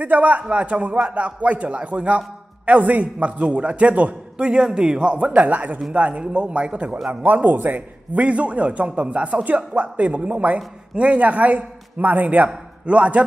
Xin chào bạn và chào mừng các bạn đã quay trở lại Khôi Ngọng. LG mặc dù đã chết rồi, tuy nhiên thì họ vẫn để lại cho chúng ta những cái mẫu máy có thể gọi là ngon bổ rẻ. Ví dụ như ở trong tầm giá 6 triệu các bạn tìm một cái mẫu máy nghe nhạc hay, màn hình đẹp, loa chất.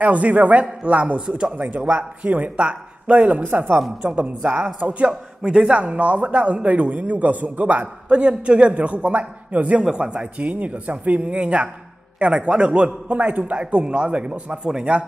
LG Velvet là một sự chọn dành cho các bạn khi mà hiện tại đây là một cái sản phẩm trong tầm giá 6 triệu mình thấy rằng nó vẫn đáp ứng đầy đủ những nhu cầu sử dụng cơ bản tất nhiên chơi game thì nó không quá mạnh nhưng mà riêng về khoản giải trí như kiểu xem phim nghe nhạc em này quá được luôn hôm nay chúng ta hãy cùng nói về cái mẫu smartphone này nhá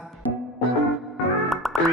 và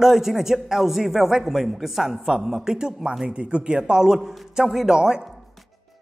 đây chính là chiếc LG Velvet của mình Một cái sản phẩm mà kích thước màn hình thì cực kỳ to luôn. Trong khi đó ấy,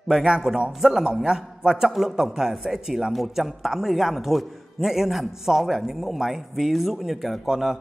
bề ngang của nó rất là mỏng nhá. Và trọng lượng tổng thể sẽ chỉ là 180g mà thôi. Nhẹ hơn hẳn so với những mẫu máy Ví dụ như cả con uh,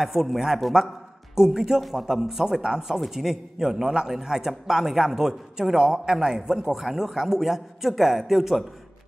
iPhone 12 Pro Max cùng kích thước khoảng tầm 6,8 6,9 inch nhưng nó nặng đến 230 g mà thôi trong khi đó em này vẫn có kháng nước kháng bụi nhá chưa kể tiêu chuẩn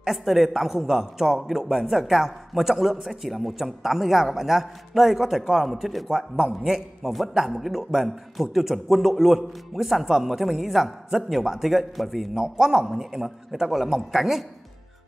STD 80G cho cái độ bền rất là cao mà trọng lượng sẽ chỉ là 180g các bạn nhá. Đây có thể coi là một chiếc điện thoại mỏng nhẹ mà vẫn đạt một cái độ bền thuộc tiêu chuẩn quân đội luôn. Một cái sản phẩm mà theo mình nghĩ rằng rất nhiều bạn thích ấy bởi vì nó quá mỏng và nhẹ mà người ta gọi là mỏng cánh ấy.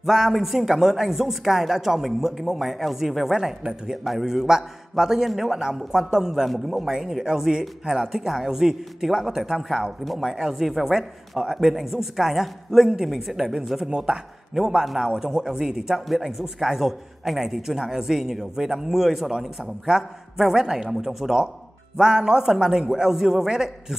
Và mình xin cảm ơn anh Dũng Sky đã cho mình mượn cái mẫu máy LG Velvet này để thực hiện bài review các bạn. Và tất nhiên nếu bạn nào quan tâm về một cái mẫu máy như cái LG ấy, hay là thích hàng LG thì các bạn có thể tham khảo cái mẫu máy LG Velvet ở bên anh Dũng Sky nhá. Link thì mình sẽ để bên dưới phần mô tả. Nếu mà bạn nào ở trong hội LG thì chắc cũng biết anh Dũng Sky rồi. Anh này thì chuyên hàng LG như kiểu V50 sau đó những sản phẩm khác. Velvet này là một trong số đó. Và nói phần màn hình của LG Velvet ấy, thực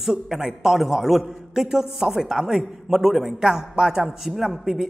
sự em này to đừng hỏi luôn. Kích thước 6,8 inch, mật độ điểm ảnh cao 395 ppi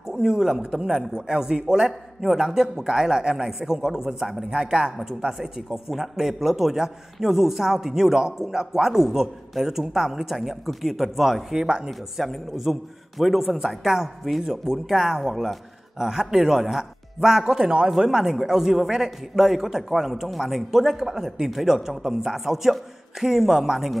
cũng như là một cái tấm nền của LG OLED. Nhưng mà đáng tiếc một cái là em này sẽ không có độ phân giải màn hình 2K mà chúng ta sẽ chỉ có Full HD Plus thôi nhá. Nhưng mà dù sao thì nhiêu đó cũng đã quá đủ rồi để cho chúng ta một cái trải nghiệm cực kỳ tuyệt vời khi bạn như kiểu xem những nội dung với độ phân giải cao, ví dụ 4K hoặc là à, uh, HDR chẳng hạn. Và có thể nói với màn hình của LG Velvet ấy, thì đây có thể coi là một trong màn hình tốt nhất các bạn có thể tìm thấy được trong tầm giá 6 triệu khi mà màn hình của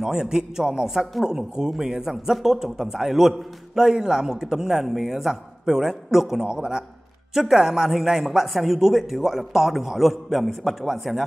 nó hiển thị cho màu sắc độ nổi khối mình nghĩ rằng rất tốt trong tầm giá này luôn. Đây là một cái tấm nền mình nghĩ rằng ProRes được của nó các bạn ạ. Trước cả màn hình này mà các bạn xem YouTube ấy, thì gọi là to đừng hỏi luôn. Bây giờ mình sẽ bật cho các bạn xem nhá.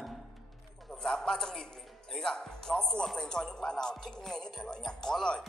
Tầm giá 300 nghìn mình thấy rằng nó phù hợp dành cho những bạn nào thích nghe những thể loại nhạc có lời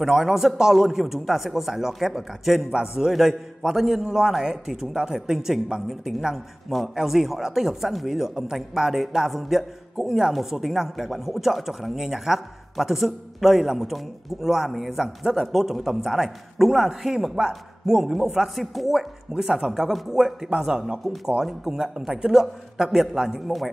phải nói nó rất to luôn khi mà chúng ta sẽ có giải loa kép ở cả trên và dưới ở đây. Và tất nhiên loa này ấy, thì chúng ta có thể tinh chỉnh bằng những tính năng mà LG họ đã tích hợp sẵn ví dụ âm thanh 3D đa phương tiện cũng như là một số tính năng để bạn hỗ trợ cho khả năng nghe nhạc khác. Và thực sự đây là một trong cụm loa mình nghĩ rằng rất là tốt trong cái tầm giá này. Đúng là khi mà các bạn mua một cái mẫu flagship cũ ấy một cái sản phẩm cao cấp cũ ấy thì bao giờ nó cũng có những công nghệ âm thanh chất lượng đặc biệt là những mẫu máy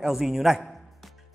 LG như này.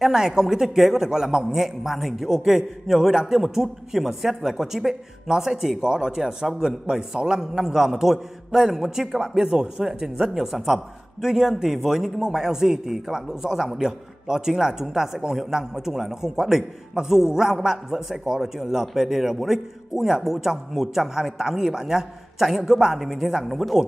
Em này có một cái thiết kế có thể gọi là mỏng nhẹ, màn hình thì ok, nhờ hơi đáng tiếc một chút khi mà xét về con chip ấy, nó sẽ chỉ có đó chỉ là Snapdragon 765 5G mà thôi. Đây là một con chip các bạn biết rồi, xuất hiện trên rất nhiều sản phẩm. Tuy nhiên thì với những cái mẫu máy LG thì các bạn cũng rõ ràng một điều, đó chính là chúng ta sẽ có một hiệu năng nói chung là nó không quá đỉnh. Mặc dù RAM các bạn vẫn sẽ có đó chính là LPDDR4X cũng nhà bộ trong 128 GB bạn nhé trải nghiệm cơ bản thì mình thấy rằng nó vẫn ổn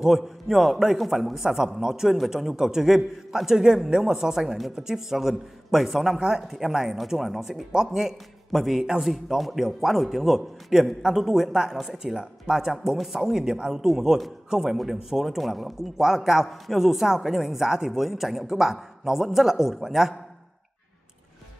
thôi. Nhưng mà đây không phải là một cái sản phẩm nó chuyên về cho nhu cầu chơi game. Bạn chơi game nếu mà so sánh với những cái chip Dragon 765 khác ấy, thì em này nói chung là nó sẽ bị bóp nhẹ. Bởi vì LG đó một điều quá nổi tiếng rồi. Điểm Antutu hiện tại nó sẽ chỉ là 346.000 điểm Antutu mà thôi không phải một điểm số nói chung là nó cũng quá là cao. Nhưng mà dù sao cái như đánh giá thì với những trải nghiệm cơ bản nó vẫn rất là ổn các bạn nhé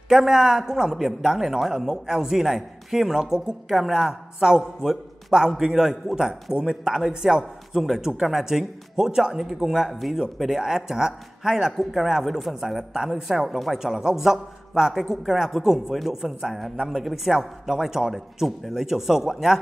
Camera cũng là một điểm đáng để nói ở mẫu LG này, khi mà nó có cụm camera sau với ba ống kính ở đây, cụ thể 48 pixel, dùng để chụp camera chính, hỗ trợ những cái công nghệ ví dụ PDAF chẳng hạn, hay là cụm camera với độ phân giải là 8 pixel, đóng vai trò là góc rộng, và cái cụm camera cuối cùng với độ phân giải là 50 pixel, đóng vai trò để chụp, để lấy chiều sâu các bạn nhé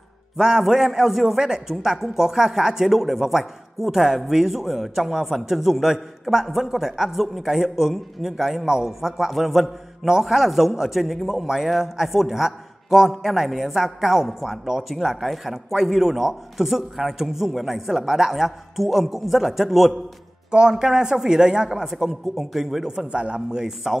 và với em LG OVS ấy, chúng ta cũng có kha khá chế độ để vào vạch. Cụ thể ví dụ ở trong à, phần chân dùng đây các bạn vẫn có thể áp dụng những cái hiệu ứng những cái màu phát họa vân vân. Nó khá là giống ở trên những cái mẫu máy à, iPhone chẳng hạn. Còn em này mình đánh giá cao một khoản đó chính là cái khả năng quay video nó. Thực sự khả năng chống rung của em này rất là bá đạo nhá. Thu âm cũng rất là chất luôn còn camera selfie ở đây nhá, các bạn sẽ có một cụm ống kính với độ phân giải là 16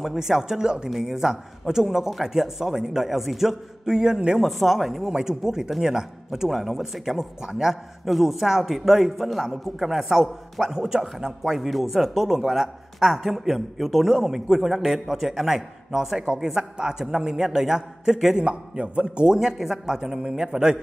megapixel. Chất lượng thì mình nghĩ rằng nói chung nó có cải thiện so với những đời LG trước. Tuy nhiên nếu mà so với những máy Trung Quốc thì tất nhiên là nói chung là nó vẫn sẽ kém một khoản nhá. Nhưng dù sao thì đây vẫn là một cụm camera sau, các bạn hỗ trợ khả năng quay video rất là tốt luôn các bạn ạ. À thêm một điểm yếu tố nữa mà mình quên không nhắc đến đó chính em này nó sẽ có cái rắc 3.5 mm đây nhá. Thiết kế thì mỏng nhưng vẫn cố nhét cái rắc 3.5 mm vào đây.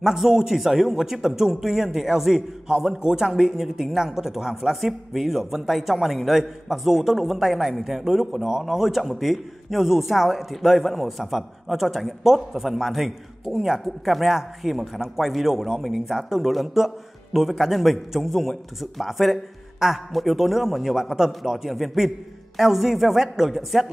Mặc dù chỉ sở hữu một chip tầm trung, tuy nhiên thì LG họ vẫn cố trang bị những cái tính năng có thể thuộc hàng flagship, ví dụ vân tay trong màn hình đây. Mặc dù tốc độ vân tay này mình thấy đôi lúc của nó nó hơi chậm một tí, nhưng dù sao ấy, thì đây vẫn là một sản phẩm nó cho trải nghiệm tốt về phần màn hình cũng như cụm camera khi mà khả năng quay video của nó mình đánh giá tương đối ấn tượng. Đối với cá nhân mình chống dùng ấy thực sự bá phết đấy. À, một yếu tố nữa mà nhiều bạn quan tâm đó chính là viên pin. LG Velvet được nhận xét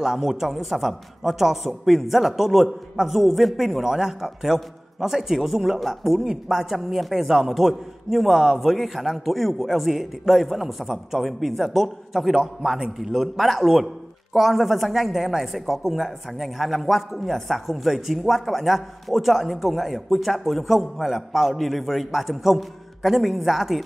là một trong những sản phẩm nó cho sử dụng pin rất là tốt luôn. Mặc dù viên pin của nó nhá, các bạn thấy không? Nó sẽ chỉ có dung lượng là 4.300 mAh mà thôi. Nhưng mà với cái khả năng tối ưu của LG ấy, thì đây vẫn là một sản phẩm cho viên pin rất là tốt. Trong khi đó màn hình thì lớn bá đạo luôn. Còn về phần sạc nhanh thì em này sẽ có công nghệ sạc nhanh 25W cũng như là sạc không dây 9W các bạn nhé hỗ trợ những công nghệ ở Quick Charge 4.0 hay là Power Delivery 3.0 cá nhân mình đánh giá thì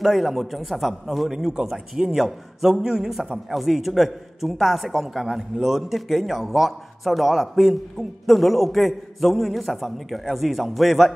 đây là một trong những sản phẩm nó hướng đến nhu cầu giải trí nhiều, giống như những sản phẩm LG trước đây. Chúng ta sẽ có một cái màn hình lớn, thiết kế nhỏ gọn, sau đó là pin cũng tương đối là ok, giống như những sản phẩm như kiểu LG dòng V vậy.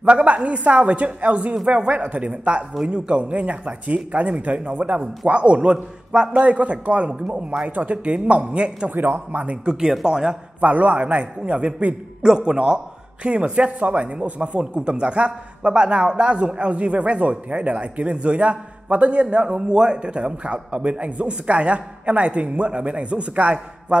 Và các bạn nghĩ sao về chiếc LG Velvet ở thời điểm hiện tại với nhu cầu nghe nhạc giải trí? Cá nhân mình thấy nó vẫn đáp ứng quá ổn luôn. Và đây có thể coi là một cái mẫu máy cho thiết kế mỏng nhẹ trong khi đó, màn hình cực kỳ là to nhá. Và loa này cũng nhờ viên pin được của nó khi mà xét so với những mẫu smartphone cùng tầm giá khác và bạn nào đã dùng LG Velvet rồi thì hãy để lại ý kiến bên dưới nhá. Và tất nhiên nếu bạn muốn mua ấy, thì có thể tham khảo ở bên anh Dũng Sky nhá. Em này thì mượn ở bên anh Dũng Sky và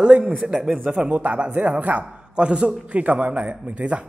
link mình sẽ để bên dưới phần mô tả bạn dễ dàng tham khảo. Còn thực sự khi cầm vào em này mình thấy rằng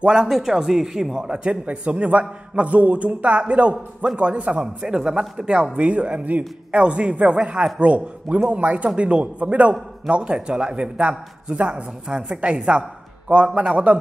Quá đáng tiếc cho LG khi mà họ đã chết một cách sớm như vậy. Mặc dù chúng ta biết đâu vẫn có những sản phẩm sẽ được ra mắt tiếp theo, ví dụ LG, LG Velvet 2 Pro, một cái mẫu máy trong tin đồn. Và biết đâu nó có thể trở lại về Việt Nam dưới dạng hàng sách tay thì sao. Còn bạn nào quan tâm?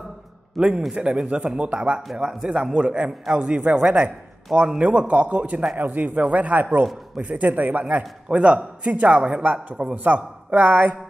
Link mình sẽ để bên dưới phần mô tả bạn để bạn dễ dàng mua được em LG Velvet này. Còn nếu mà có cơ hội trên tay LG Velvet 2 Pro, mình sẽ trên tay các bạn ngay. Còn bây giờ, xin chào và hẹn gặp bạn trong các video sau. Bye bye!